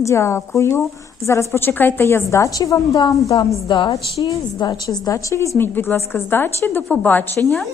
Дякую. Зараз почекайте, я здачі вам дам. Дам здачі, здачі, здачі. Візьміть, будь ласка, здачі. До побачення.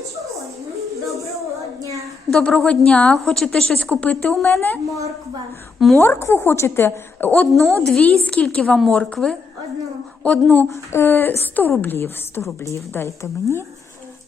Доброго дня. Доброго дня. Хочете щось купити у мене? Морква. Моркву хочете? Одну, дві. Скільки вам моркви? Одну. Одну е, рублів. 100 рублів дайте мені.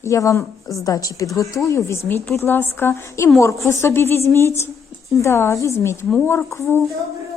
Я вам здачі підготую. Візьміть, будь ласка. І моркву собі візьміть. Да, візьміть моркву. Ранку.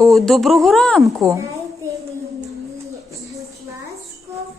О, доброго ранку. Дайте мені, будь ласка,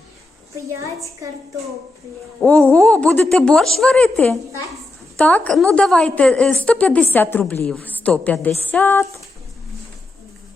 п'ять картоплі. Ого, будете борщ варити? Так? Так, ну давайте е, 150 рублів. 150.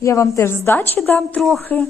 Я вам теж здачі дам трохи.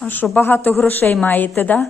А що, багато грошей маєте, да?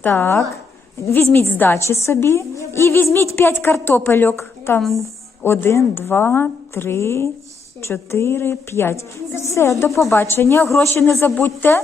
Так. Візьміть здачі собі. І візьміть 5 картопельок. Там один, два, три, чотири, п'ять. Все, до побачення. Гроші не забудьте.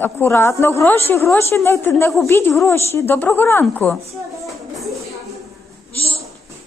Акуратно, гроші, гроші, не, не губіть гроші. Доброго ранку.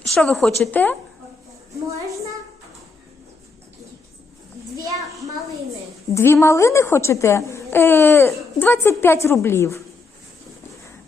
Що ви хочете? Можна дві малини. Дві малини хочете? Е, 25 рублів.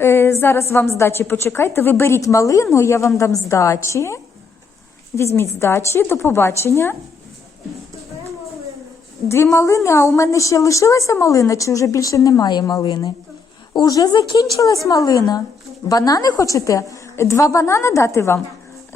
Е, зараз вам здачі почекайте. Ви беріть малину, я вам дам здачі. Візьміть здачі, до побачення. Дві малини. А у мене ще лишилася малина, чи вже більше немає малини? Уже закінчилась малина. Банани хочете? Два банани дати вам?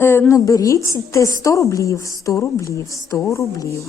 Е, ну, беріть те 100 рублів, 100 рублів, 100 рублів.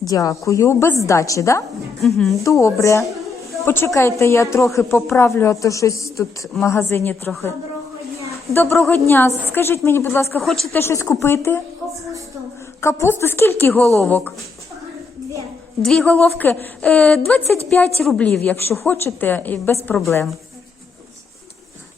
Дякую. Без здачі, так? Да? Угу, добре. Почекайте, я трохи поправлю, а то щось тут в магазині трохи. Доброго дня. Скажіть мені, будь ласка, хочете щось купити? Капусту. Капусту? Скільки головок? Дві. Дві головки е, 25 рублів, якщо хочете, без проблем.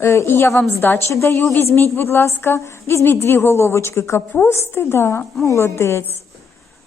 Е, І я вам здачі даю. Візьміть, будь ласка. Візьміть дві головочки капусти, да, молодець.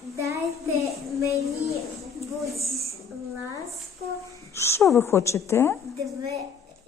Дайте мені, будь ласка, Що ви хочете? дві,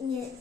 ні,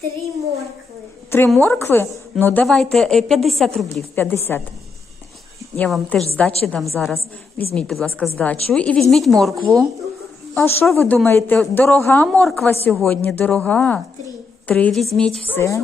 три моркви. Три моркви? Ну, давайте е, 50 рублів. 50. Я вам теж здачі дам зараз. Візьміть, будь ласка, здачу і візьміть моркву. А що ви думаєте? Дорога морква сьогодні, дорога. Три. Три візьміть все.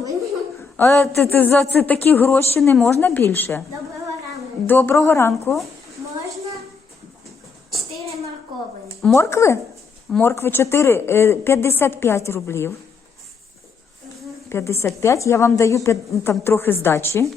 А ти, ти, за це такі гроші не можна більше. Доброго ранку. Доброго ранку. Можна чотири моркови. Моркви? Моркви 4, е, 55 рублів. 55. Я вам даю п'ят- там трохи здачі.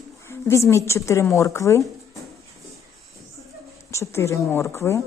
Візьміть 4 моркви. 4 моркви.